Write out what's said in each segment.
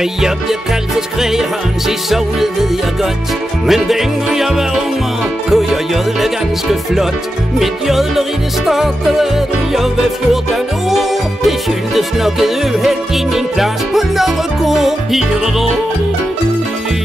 At jeg bliver kaldt for skræhøns i sovnet ved jeg godt Men dengang jeg var unger, kunne jeg jodle ganske flot Mit jodleri det startede, da jeg var 14 år Det skyldtes nok et uheld i min plads på Nørregård Jodadå,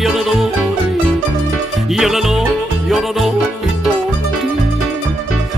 jodadå, jodadå, jodadå,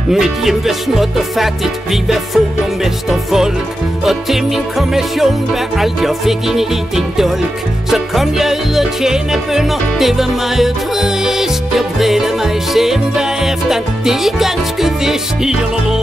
mit hjem var småt og fattigt, vi var få Og mesterfolk. Og til min kommission var alt jeg fik ind i din dolk. Så kom jeg ud og tjene bønder, det var meget trist. Jeg brælede mig i sæben hver efter, det er ganske vist. Jodadå,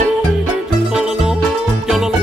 jodadå, jodadå,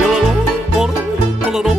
jodadå, jodadå,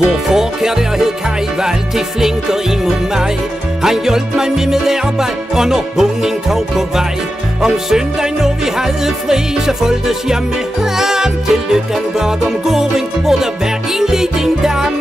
Vor forkær Kai var altid flinkere imod mig? Han hjalp mig med med arbejde, og når bunden tog på vej Om søndag, når vi havde fri, så foldes jeg med ham. Til lykken bag om Goring, hvor der var en liten dam.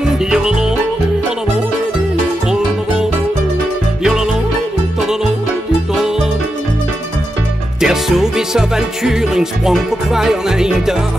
Der så vi så Valkyring sprung på kvejerne en dag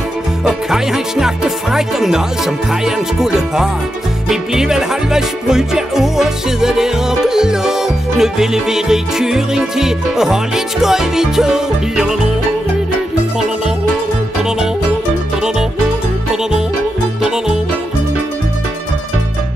Og Kai han snakkede frækt om noget, som pejeren skulle have. Vi blev vel halvvejs brydt, ja, og sidder der og glå Nu ville vi rig Tyring til, og holde et skøj vi to.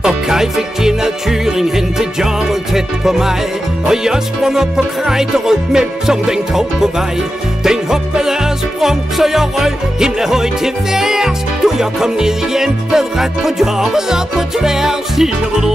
Og Kai fik tjenet Tyring hen til jobbet tæt på mig. Og jeg sprang op på krejterød, men som den tog på vej. Den hoppede og sprang, så jeg røg himle højt til værs jeg kom ned igen, Med ret på jobbet og på tværs. Jodadå,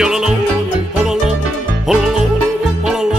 jodadå, jodadå, jodadå, jodadå.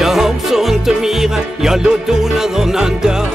Jeg husker inte mere, jeg lå donet under en dør.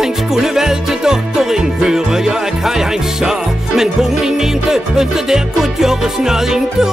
Han skulle vel til doktoring, hører jeg at Kai han så. Men boning mente, at det der kunne gjøres noget. Endnu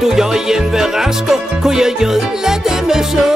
Du jeg igen var rasker, kunne jeg jødle det med så?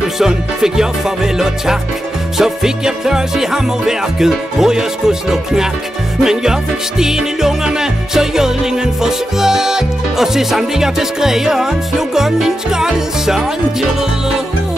Købte fik jeg farvel og tak så fik jeg plads i hammerværket, hvor jeg skulle slå knak. Men jeg fik sten i lungerne, så jødlingen forsvandt. Og se samtidig jeg til skrægeren, slog godt min skaldede sand.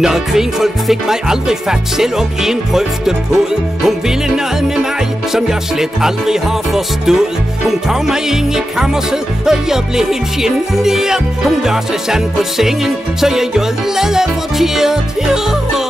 Når kvindfolk fik mig aldrig fat, selvom en prøvede på. Hun ville noget med mig, som jeg slet aldrig har forstået. Hun tog mig ind i kammerset, og jeg blev helt generet. Hun lå sig sand på sengen, så jeg jodlede fortiert. ja.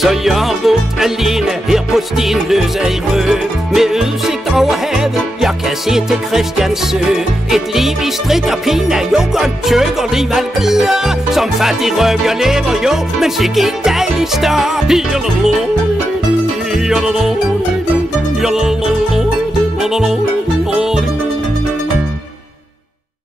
Så jeg har boet alene her på Stenløse i Rø. Med udsigt over havet, jeg kan se til Christiansø Et liv i strid og pina, yoghurt, tjøk og rival glad Som fattig røv, jeg lever jo, men sikke en dejlig start. Jodadå, jodadå, jodadå, jodadå.